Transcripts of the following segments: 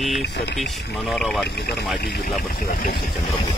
मी सतीश मनोहरराव वारजूकर माजी जिल्हा परिषद अध्यक्ष चंद्रपूर.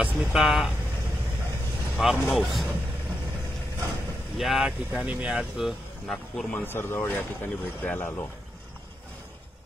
अस्मिता फार्म हाऊस या ठिकाणी मी आज नागपूर मनसरजवळ या ठिकाणी भेट द्यायला आलो.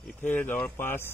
इथे जवळपास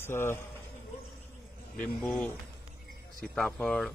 लिंबू सीताफळ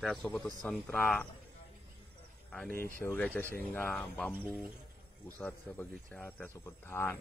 त्यासोबतच संत्रा आणि शेवग्याच्या शेंगा बांबू ऊसाचा बगीचा त्यासोबत धान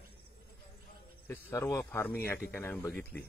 हे सर्व फार्मिंग या ठिकाणी आम्ही बघितली.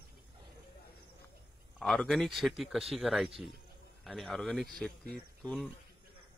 ऑर्गॅनिक शेती कशी करायची आणि ऑर्गॅनिक शेतीतून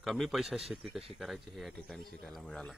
कमी पैशात शेती कशी करायची हे या ठिकाणी शिकायला मिळालं.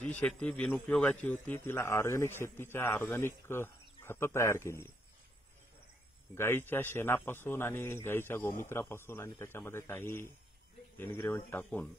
जी शेती बिनउपयोगाची होती तिला ऑर्गॅनिक शेतीच्या ऑर्गॅनिक खतं तयार केली. गाईच्या शेणापासून आणि गाईच्या गोमूत्रापासून आणि त्याच्यामध्ये काही इन्ग्रेडियंट टाकून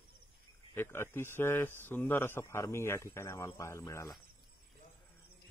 एक अतिशय सुंदर असं फार्मिंग या ठिकाणी आम्हाला पाहायला मिळालं.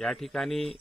या ठिकाणी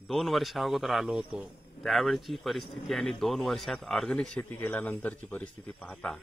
दोन वर्षा अगोदर आलो होतो. त्यावेळची परिस्थिती आणि दोन वर्षात ऑर्गॅनिक शेती केल्यानंतरची परिस्थिती पाहता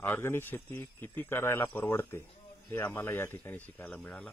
ऑर्गॅनिक शेती किती करायला परवडते हे आम्हाला या ठिकाणी शिकायला मिळालं.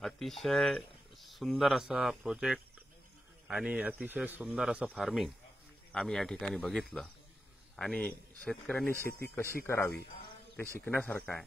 अतिशय सुंदर असा प्रोजेक्ट आणि अतिशय सुंदर असं फार्मिंग आम्ही या ठिकाणी बघितलं. आणि शेतकऱ्यांनी शेती कशी करावी ते शिकण्यासारखं आहे.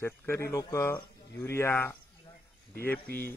शेतकरी लोक युरिया डीएपी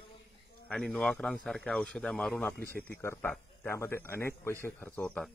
आणि नोआक्रांसारख्या औषधं मारून आपली शेती करतात. त्यामध्ये अनेक पैसे खर्च होतात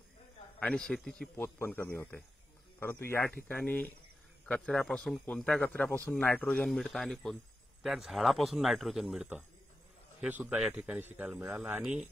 आणि शेतीची पोत पण कमी होते. परंतु या ठिकाणी कचऱ्यापासून कोणत्या कचऱ्यापासून नायट्रोजन मिळतं आणि कोणत्या झाडापासून नायट्रोजन मिळतं हे सुद्धा या ठिकाणी शिकायला मिळालं. आणि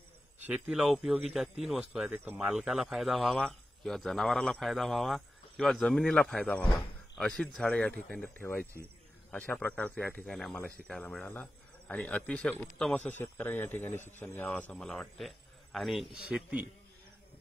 शेतीला उपयोगी ज्या तीन वस्तू आहेत एक तर मालकाला फायदा व्हावा किंवा जनावराला फायदा व्हावा किंवा जमिनीला फायदा व्हावा अशीच झाडं या ठिकाणी ठेवायची अशा प्रकारचं या ठिकाणी आम्हाला शिकायला मिळालं. आणि अतिशय उत्तम असं शेतकऱ्यांनी या ठिकाणी शिक्षण घ्यावं असं मला वाटते आणि शेती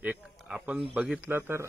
एक आपण बघितलं तर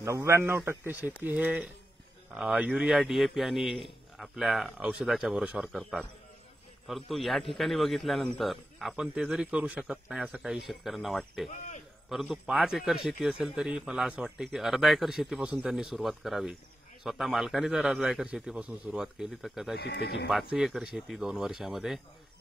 नव्याण्णव टक्के शेती हे युरिया डीएपी आणि आपल्या औषधाच्या भरोशावर करतात. परंतु या ठिकाणी बघितल्यानंतर आपण ते जरी करू शकत नाही असं काही शेतकऱ्यांना वाटते परंतु पाच एकर शेती असेल तरी मला असं वाटते की अर्धा एकर शेतीपासून त्यांनी सुरुवात करावी. स्वतः मालकाने जर अर्धा एकर शेतीपासून सुरुवात केली तर कदाचित त्याची पाचही एकर शेती दोन वर्षामध्ये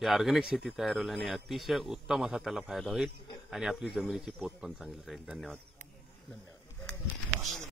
ही ऑर्गॅनिक शेती तयार होईल अतिशय उत्तम असा त्याला फायदा होईल आणि आपली जमिनीची पोत पण चांगली राहील. धन्यवाद.